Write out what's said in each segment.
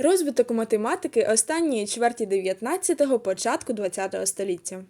Розвиток математики останньої чверті 19-го, початку 20-го століття.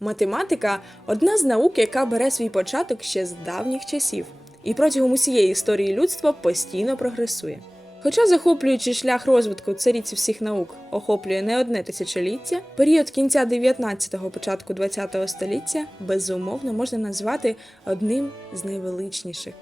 Математика одна з наук, яка бере свій початок ще з давніх часів, і протягом усієї історії людства постійно прогресує. Хоча захоплюючий шлях розвитку цариці всіх наук охоплює не одне тисячоліття, період кінця 19-го, початку 20-го століття безумовно можна назвати одним з найвеличніших.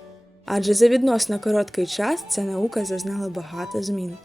Адже за відносно короткий час ця наука зазнала багато змін.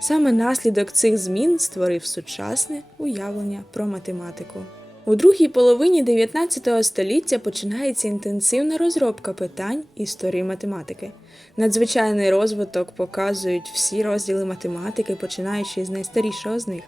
Саме наслідок цих змін створив сучасне уявлення про математику. У другій половині 19 століття починається інтенсивна розробка питань історії математики. Надзвичайний розвиток показують всі розділи математики, починаючи з найстарішого з них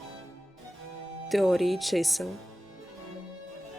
теорії чисел.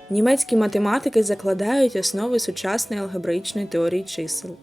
Німецькі математики закладають основи сучасної алгебраїчної теорії чисел.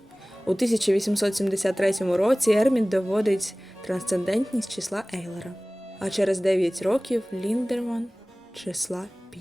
У 1873 році Ерміт доводить трансцендентність числа Ейлера, а через 9 років Ліндерман числа Пі.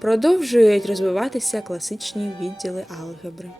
Продовжують розвиватися класичні відділи алгебри.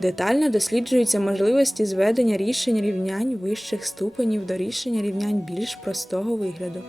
Детально досліджуються можливості зведення рішень рівнянь вищих ступенів до рішення рівнянь більш простого вигляду.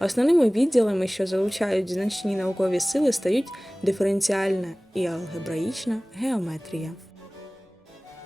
Основними відділами, що залучають значні наукові сили, стають диференціальна і алгебраїчна геометрія.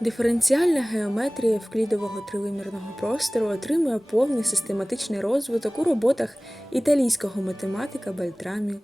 Диференціальна геометрія вклідового тривимірного простору отримує повний систематичний розвиток у роботах італійського математика Бальтрамі,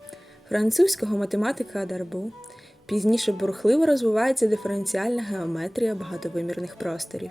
французького математика Дарбу. Пізніше бурхливо розвивається диференціальна геометрія багатовимірних просторів.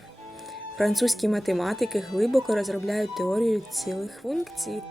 Французькі математики глибоко розробляють теорію цілих функцій.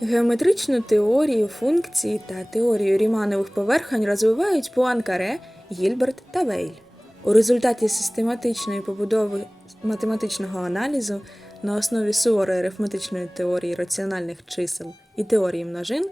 Геометричну теорію функцій та теорію ріманових поверхонь розвивають Пуанкаре, Гільберт та Вейль. У результаті систематичної побудови математичного аналізу на основі суворої арифметичної теорії раціональних чисел і теорії множин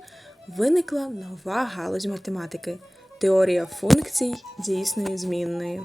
виникла нова галузь математики теорія функцій дійсної змінної.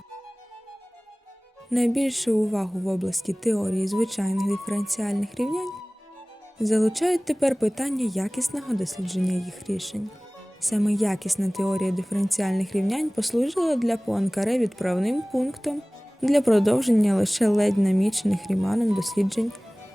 Найбільшу увагу в області теорії звичайних диференціальних рівнянь залучають тепер питання якісного дослідження їх рішень. Саме якісна теорія диференціальних рівнянь послужила для Пуанкаре відправним пунктом для продовження лише ледь намічених Ріманом досліджень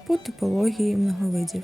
по топології многовидів.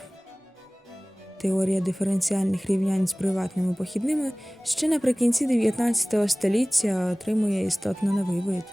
Теорія диференціальних рівнянь з приватними похідними ще наприкінці 19 століття отримує істотно новий вид.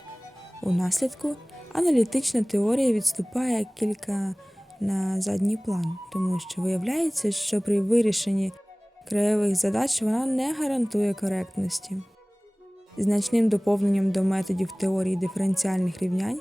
У наслідку аналітична теорія відступає кілька на задній план, тому що виявляється, що при вирішенні краєвих задач вона не гарантує коректності. Значним доповненням до методів теорії диференціальних рівнянь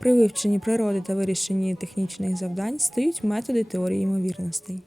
при вивченні природи та вирішенні технічних завдань стають методи теорії ймовірностей.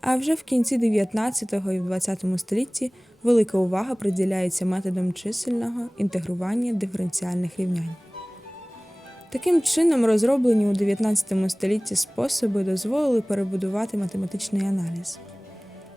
А вже в кінці 19 і 20 столітті велика увага приділяється методам чисельного інтегрування диференціальних рівнянь. Таким чином, розроблені у 19 столітті способи дозволили перебудувати математичний аналіз,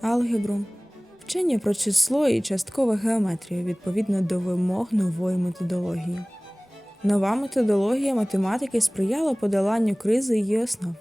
алгебру, вчення про число і часткову геометрію відповідно до вимог нової методології. Нова методологія математики сприяла подоланню кризи її основ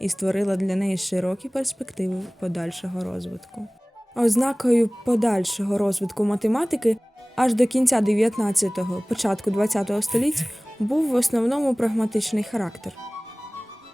і створила для неї широкі перспективи подальшого розвитку. Ознакою подальшого розвитку математики аж до кінця 19-го, початку 20-го століть був в основному прагматичний характер,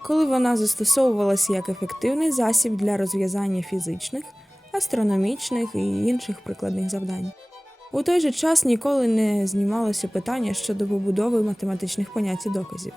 коли вона застосовувалася як ефективний засіб для розв'язання фізичних, астрономічних і інших прикладних завдань. У той же час ніколи не знімалося питання щодо побудови математичних понять і доказів.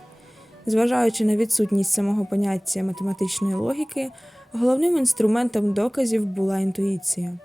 Зважаючи на відсутність самого поняття математичної логіки, головним інструментом доказів була інтуїція.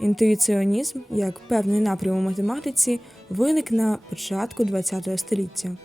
Інтуїціонізм, як певний напрям у математиці, виник на початку ХХ століття,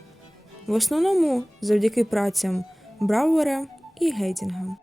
в основному завдяки працям Брауера і Гейтінга.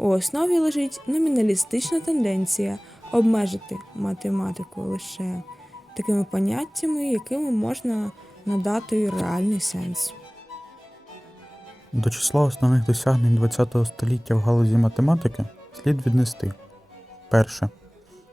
У основі лежить номіналістична тенденція обмежити математику лише такими поняттями, якими можна надати їй реальний сенс. До числа основних досягнень ХХ століття в галузі математики слід віднести перше.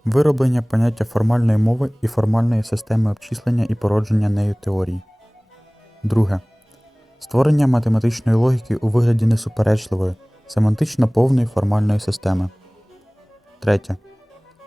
Вироблення поняття формальної мови і формальної системи обчислення і породження нею теорії. Друге. Створення математичної логіки у вигляді несуперечливої, семантично повної формальної системи. Третє.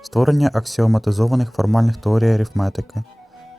Створення аксіоматизованих формальних теорій арифметики,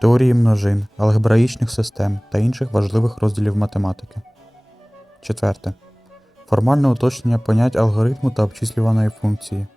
теорії множин, алгебраїчних систем та інших важливих розділів математики. Четверте. Формальне уточнення понять алгоритму та обчислюваної функції.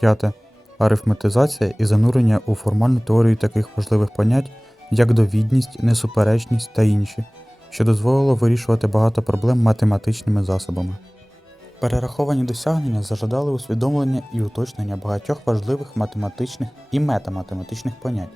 П'яте. Арифметизація і занурення у формальну теорію таких важливих понять, як довідність, несуперечність та інші, що дозволило вирішувати багато проблем математичними засобами. Перераховані досягнення зажадали усвідомлення і уточнення багатьох важливих математичних і метаматематичних понять,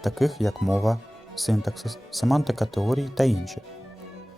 таких як мова, синтаксис, семантика теорії та інші.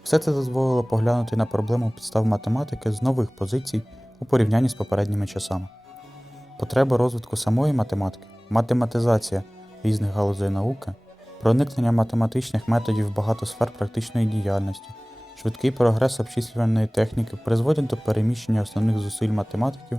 Все це дозволило поглянути на проблему підстав математики з нових позицій у порівнянні з попередніми часами. Потреба розвитку самої математики, математизація різних галузей науки, проникнення математичних методів в багато сфер практичної діяльності, швидкий прогрес обчислювальної техніки призводять до переміщення основних зусиль математиків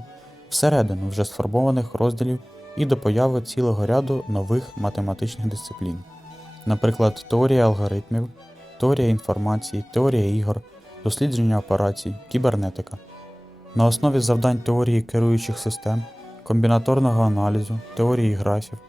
всередину вже сформованих розділів і до появи цілого ряду нових математичних дисциплін, наприклад, теорія алгоритмів, теорія інформації, теорія ігор, дослідження операцій, кібернетика. На основі завдань теорії керуючих систем, комбінаторного аналізу, теорії графів,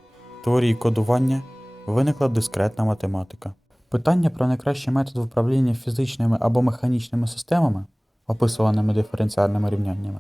теорії кодування виникла дискретна математика. Питання про найкращий метод управління фізичними або механічними системами, описуваними диференціальними рівняннями,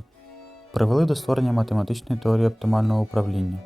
привели до створення математичної теорії оптимального управління,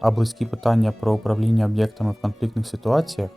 а близькі питання про управління об'єктами в конфліктних ситуаціях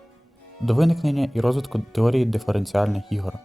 до виникнення і розвитку теорії диференціальних ігор.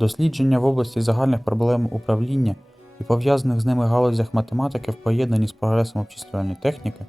Дослідження в області загальних проблем управління і пов'язаних з ними галузях математики в поєднанні з прогресом обчислювальної техніки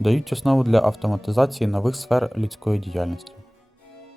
дають основу для автоматизації нових сфер людської діяльності.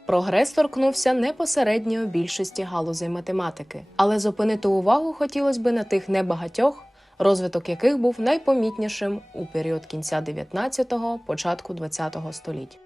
Прогрес торкнувся непосередньо більшості галузей математики, але зупинити увагу хотілося би на тих небагатьох, розвиток яких був найпомітнішим у період кінця 19-го, початку 20-го століття.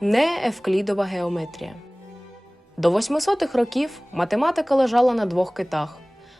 Не евклідова геометрія. До 800-х років математика лежала на двох китах,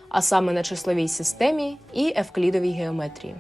а саме на числовій системі і евклідовій геометрії.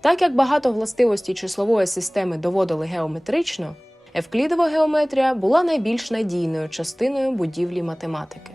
Так як багато властивостей числової системи доводили геометрично, Евклідова геометрія була найбільш надійною частиною будівлі математики.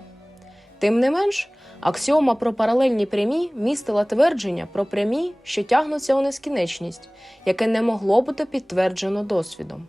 Тим не менш, аксіома про паралельні прямі містила твердження про прямі, що тягнуться у нескінченність, яке не могло бути підтверджено досвідом.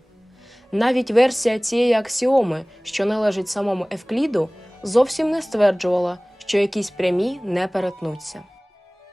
Навіть версія цієї аксіоми, що належить самому Евкліду, зовсім не стверджувала, що якісь прямі не перетнуться.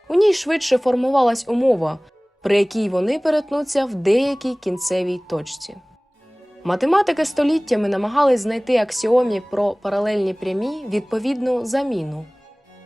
У ній швидше формувалась умова, при якій вони перетнуться в деякій кінцевій точці. Математики століттями намагались знайти аксіомі про паралельні прямі відповідну заміну,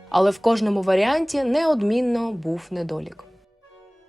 але в кожному варіанті неодмінно був недолік.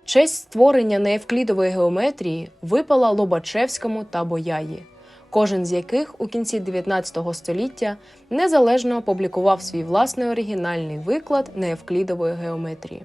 Честь створення неевклідової геометрії випала Лобачевському та Бояї, кожен з яких у кінці 19 століття незалежно опублікував свій власний оригінальний виклад неевклідової геометрії.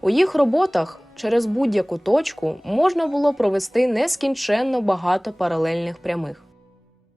У їх роботах через будь-яку точку можна було провести нескінченно багато паралельних прямих.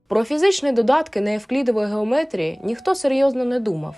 Про фізичні додатки неевклідової геометрії ніхто серйозно не думав.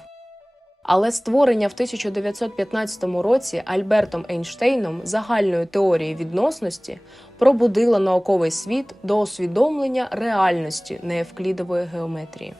Але створення в 1915 році Альбертом Ейнштейном загальної теорії відносності пробудило науковий світ до усвідомлення реальності неевклідової геометрії.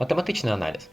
Математичний аналіз.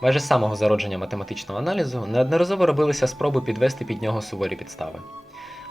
Майже з самого зародження математичного аналізу неодноразово робилися спроби підвести під нього суворі підстави.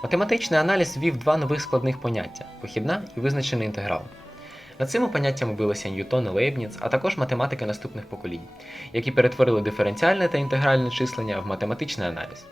Математичний аналіз ввів два нових складних поняття похідна і визначений інтеграл. Над цими поняттями билися Ньютон і Лейбніц, а також математики наступних поколінь, які перетворили диференціальне та інтегральне числення в математичний аналіз.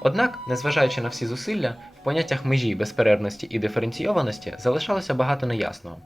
Однак, незважаючи на всі зусилля, в поняттях межі безперервності і диференційованості залишалося багато неясного.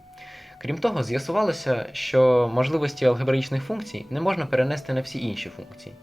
Крім того, з'ясувалося, що можливості алгебраїчних функцій не можна перенести на всі інші функції.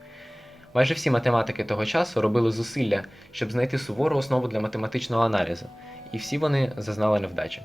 Майже всі математики того часу робили зусилля, щоб знайти сувору основу для математичного аналізу, і всі вони зазнали невдачі.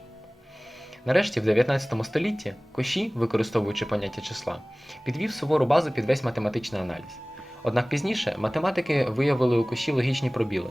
Нарешті, в 19 столітті, Коші, використовуючи поняття числа, підвів сувору базу під весь математичний аналіз. Однак пізніше математики виявили у Коші логічні пробіли.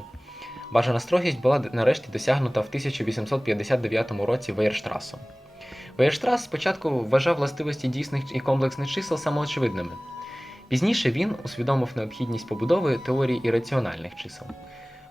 Бажана строгість була нарешті досягнута в 1859 році Вейерштрасом. Вейерштрас спочатку вважав властивості дійсних і комплексних чисел самоочевидними. Пізніше він усвідомив необхідність побудови теорії ірраціональних чисел.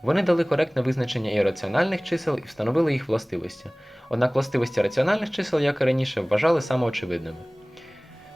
Вони дали коректне визначення ірраціональних чисел і встановили їх властивості, однак властивості раціональних чисел, як і раніше, вважали самоочевидними.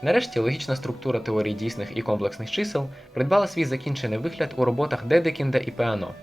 Нарешті логічна структура теорії дійсних і комплексних чисел придбала свій закінчений вигляд у роботах Дедекінда і Пеано.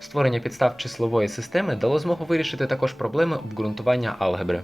Створення підстав числової системи дало змогу вирішити також проблеми обґрунтування алгебри.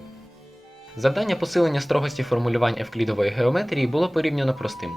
Завдання посилення строгості формулювань евклідової геометрії було порівняно простим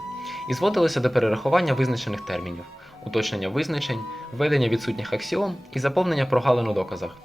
і зводилося до перерахування визначених термінів, уточнення визначень, введення відсутніх аксіом і заповнення прогалин у доказах.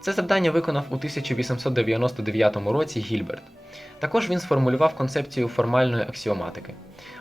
Це завдання виконав у 1899 році Гільберт. Також він сформулював концепцію формальної аксіоматики.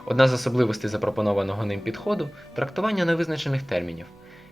Одна з особливостей запропонованого ним підходу трактування невизначених термінів.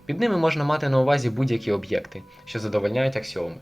Під ними можна мати на увазі будь-які об'єкти, що задовольняють аксіоми.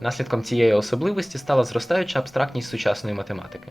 Наслідком цієї особливості стала зростаюча абстрактність сучасної математики.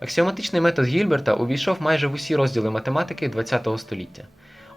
Аксіоматичний метод Гільберта увійшов майже в усі розділи математики ХХ століття.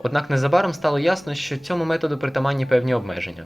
Однак незабаром стало ясно, що цьому методу притаманні певні обмеження.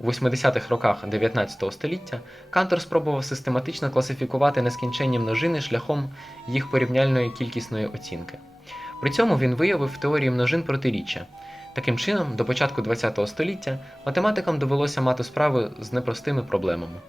У 80-х роках 19 століття Кантор спробував систематично класифікувати нескінченні множини шляхом їх порівняльної кількісної оцінки. При цьому він виявив в теорії множин протиріччя. Таким чином, до початку ХХ століття математикам довелося мати справи з непростими проблемами.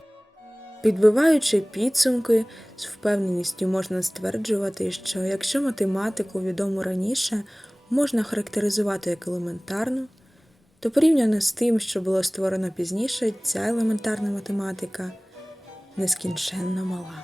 Підбиваючи підсумки, з впевненістю можна стверджувати, що якщо математику відому раніше можна характеризувати як елементарну, то порівняно з тим, що було створено пізніше, ця елементарна математика нескінченно мала.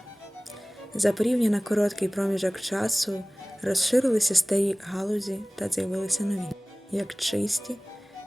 За порівняно короткий проміжок часу розширилися старі галузі та з'явилися нові, як чисті,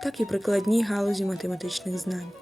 так і прикладні галузі математичних знань.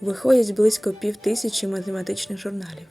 Виходять близько півтисячі математичних журналів.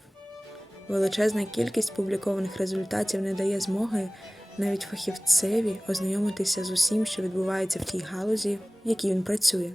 Величезна кількість публікованих результатів не дає змоги навіть фахівцеві ознайомитися з усім, що відбувається в тій галузі, в якій він працює.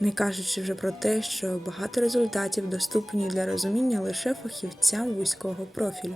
Не кажучи вже про те, що багато результатів доступні для розуміння лише фахівцям вузького профілю.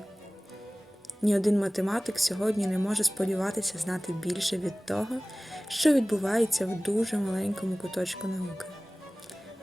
Ні один математик сьогодні не може сподіватися знати більше від того, що відбувається в дуже маленькому куточку науки.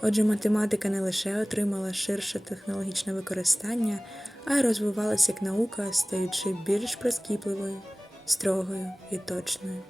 Отже, математика не лише отримала ширше технологічне використання, а й розвивалася як наука, стаючи більш прискіпливою, строгою і точною.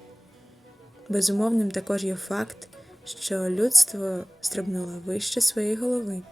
Безумовним також є факт, що людство стрибнуло вище своєї голови,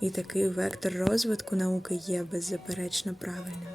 і такий вектор розвитку науки є беззаперечно правильним.